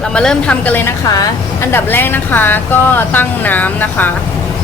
เรามาเริ่มทำกันเลยนะคะ อันดับแรกนะคะก็ตั้งน้ำนะคะ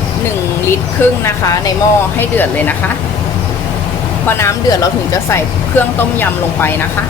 1 ลิตรครึ่งนะคะ ในหม้อให้เดือดเลยนะคะ พอน้ำเดือดเราถึงจะใส่เครื่องต้มยำลงไปนะคะ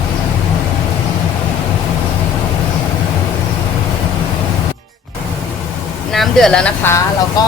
น้ำเดือดแล้วนะคะเราก็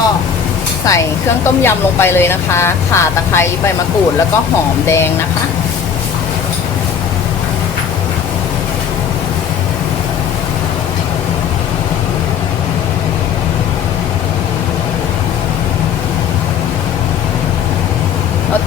ใส่เครื่องต้มยำลงไปเลยนะคะ ข่าตะไคร้ใบมะกรูดแล้วก็หอมแดงนะคะ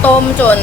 ต้มจน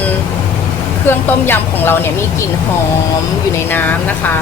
เครื่องต้มยำของเราเนี่ยมีกลิ่นหอมอยู่ในน้ำนะคะ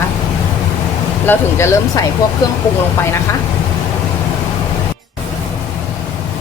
เราถึงจะเริ่มใส่พวกเครื่องปรุงลงไปนะคะ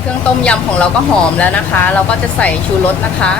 เครื่องต้มยำของเราก็หอมแล้วนะคะ เราก็จะใส่ชูรสนะคะ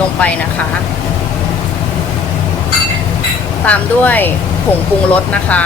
ลงไปนะคะ ตามด้วยผงปรุงรสนะคะ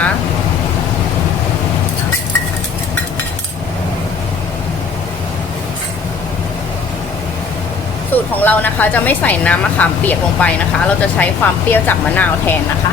สูตรของเรานะคะ จะไม่ใส่น้ำมะขามเปียกลงไปนะคะ เราจะใช้ความเปรี้ยวจากมะนาวแทนนะคะ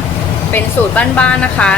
เป็นสูตรบ้านๆนะคะ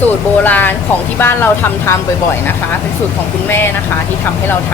สูตรโบราณของที่บ้านเราทำทำบ่อยๆนะคะ เป็นสูตรของคุณแม่นะคะ ที่ทำให้เราท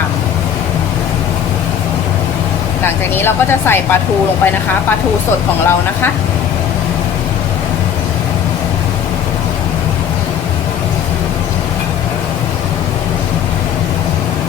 ำหลังจากนี้เราก็จะใส่ปลาทูลงไปนะคะปลาทูสดของเรานะคะ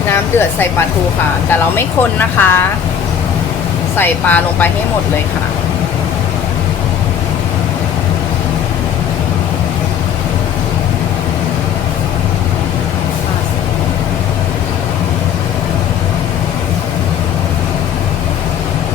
น้ำเดือดใส่ปลาทูค่ะ แต่เราไม่คนนะคะ ใส่ปลาลงไปให้หมดเลยค่ะ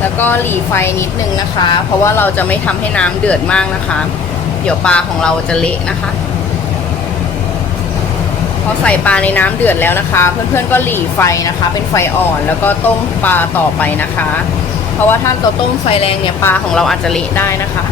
แล้วก็หลีไฟนิดนึงนะคะ เพราะว่าเราจะไม่ทำให้น้ำเดือดมากนะคะ เดี๋ยวปลาของเราจะเละนะคะพอใส่ปลาในน้ำเดือดแล้วนะคะ เพื่อนๆก็หลีไฟนะคะ เป็นไฟอ่อนแล้วก็ต้มปลาต่อไปนะคะ เพราะว่าถ้าเราต้มไฟแรงเนี่ยปลาของเราอาจจะเละได้นะคะ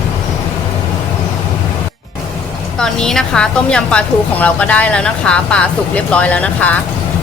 ตอนนี้นะคะ ต้มยำปลาทูของเราก็ได้แล้วนะคะปลาสุกเรียบร้อยแล้วนะคะ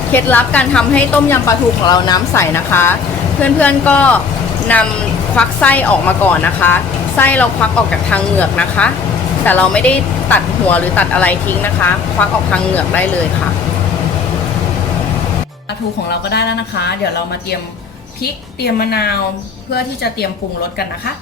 เคล็ดลับการทำให้ต้มยำปลาทูของเราน้ำใสนะคะ เพื่อนๆก็นำควักไส้ออกมาก่อนนะคะ ไส้เราควักออกจากทางเหงือกนะคะ แต่เราไม่ได้ตัดหัวหรือตัดอะไรทิ้งนะคะ ควักออกทางเหงือกได้เลยค่ะปลาทูของเราก็ได้แล้วนะคะ เดี๋ยวเรามาเตรียม ริกเตรียมมะนาวเพื่อที่จะเตรียมปรุงรสกันนะคะ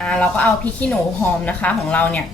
อ่าเราก็เอาพริกขี้หนูหอมนะคะ ของเราเนี่ย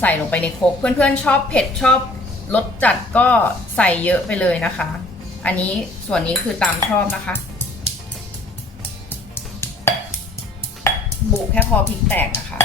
ใส่ลงไปในโครกเพื่อนๆชอบเผ็ดชอบรสจัดก็ใส่เยอะไปเลยนะคะ อันนี้ส่วนนี้คือตามชอบนะคะ บุกแค่พอพริกแตกนะคะ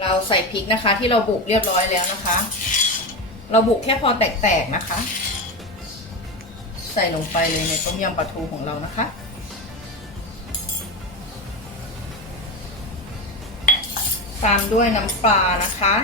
เราใส่พริกนะคะที่เราบุกเรียบร้อยแล้วนะคะ เราบุกแค่พอแตกๆนะคะ ใส่ลงไปเลยในต้มยำปลาทูของเรานะคะ ตามด้วยน้ำปลานะคะ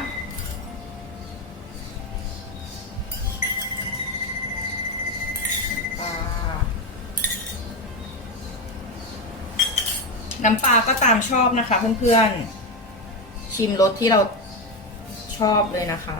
น้ำปลาก็ตามชอบนะคะเพื่อนๆ ชิมรสที่เราชอบเลยนะคะ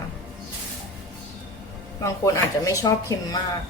บางคนอาจจะไม่ชอบเค็มมาก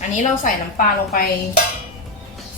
อันนี้เราใส่น้ำปลาลงไป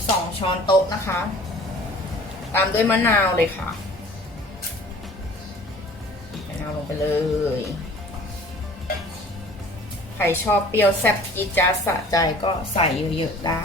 สองช้อนโต๊ะนะคะ ตามด้วยมะนาวเลยค่ะมะนาวลงไปเลย ใครชอบเปรี้ยวแซ่บจี๊ดจ้าสะใจก็ใส่เยอะๆได้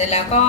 ร็จแล้วก็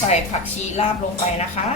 ใส่ผักชีลาบลงไปนะคะ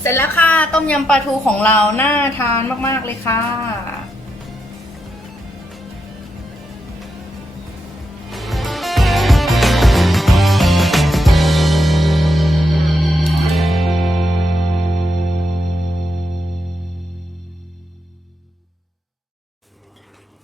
เสร็จแล้วค่ะ ต้มยำปลาทูของเราน่าทานมาก ๆ เลยค่ะ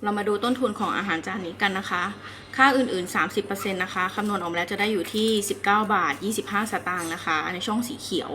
เรามาดูต้นทุนของอาหารจานนี้กันนะคะ ค่าอื่นๆ 30%นะคะคำนวณออกมาแล้วจะได้อยู่ที่ 19 บาท 25 สตางค์นะคะ ในช่องสีเขียว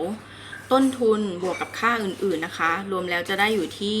ต้นทุนบวกกับค่าอื่นๆนะคะ รวมแล้วจะได้อยู่ที่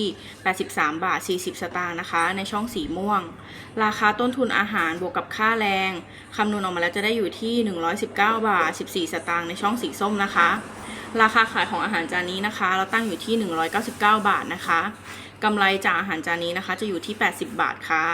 83 บาท 40 สตางค์นะคะ ในช่องสีม่วง ราคาต้นทุนอาหารบวกกับค่าแรงคำนวณออกมาแล้วจะได้อยู่ที่ 119 บาท 14 สตางค์ในช่องสีส้มนะคะ ราคาขายของอาหารจานนี้นะคะ เราตั้งอยู่ที่ 199 บาทนะคะ กำไรจากอาหารจานนี้นะคะ จะอยู่ที่ 80 บาทค่ะ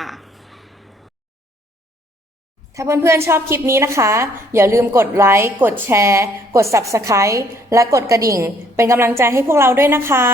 ถ้าเพื่อนๆชอบคลิปนี้นะคะ อย่าลืมกดไลค์ กดแชร์ กด Subscribe และกดกระดิ่ง เป็นกำลังใจให้พวกเราด้วยนะคะ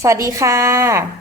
สวัสดีค่ะ